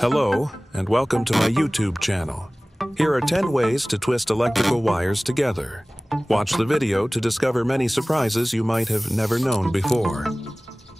Hello, and welcome to my YouTube channel. Here are 10 ways to twist electrical wires together. Watch the video to discover many surprises you might have never known before.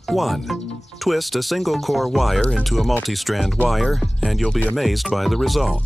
1. Twist a single core wire into a multi-strand wire, and you'll be amazed by the result.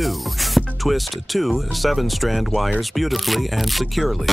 2. Twist two 7-strand wires beautifully and securely.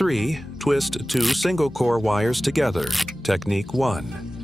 3. Twist two single-core wires together. Technique 1.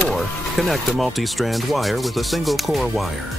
4. Connect a multi-strand wire with a single core wire.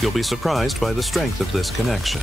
You'll be surprised by the strength of this connection.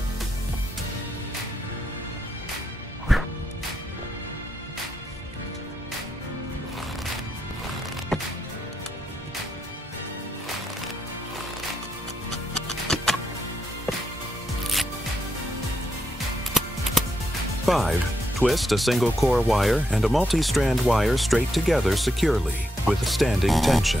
5. Twist a single core wire and a multi-strand wire straight together securely with standing tension.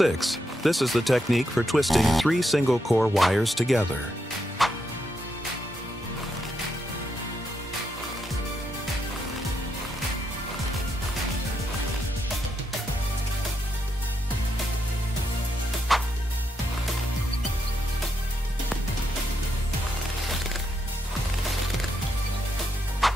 6. This is the technique for twisting three single core wires together.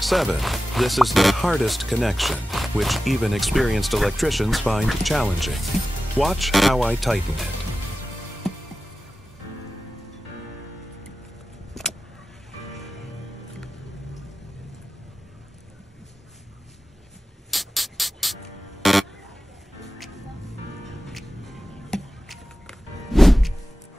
Seven. This is the hardest connection, which even experienced electricians find challenging. Watch how I tighten it.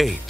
8.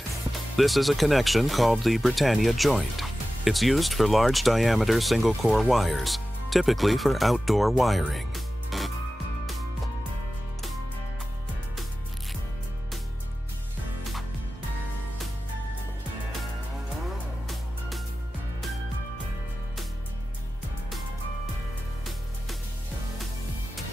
This is a connection called the Britannia joint. It's used for large diameter single core wires, typically for outdoor wiring.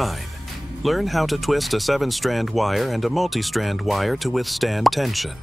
Nine. Learn how to twist a 7-strand wire and a multi-strand wire to withstand tension.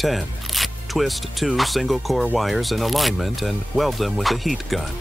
Ten. Twist two single-core wires in alignment and weld them with a heat gun.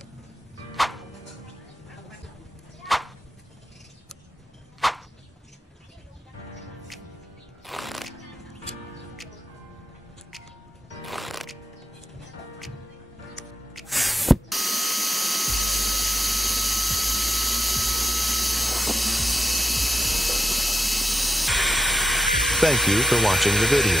Thank you for watching the video.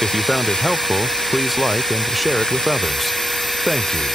If you found it helpful, please like and share it with others. Thank you.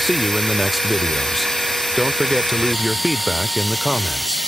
See you in the next videos. Don't forget to leave your feedback in the comments.